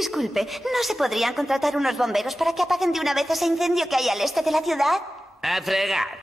Disculpe, ¿no se podrían contratar unos bomberos para que apaguen de una vez ese incendio que hay al este de la ciudad? A fregar.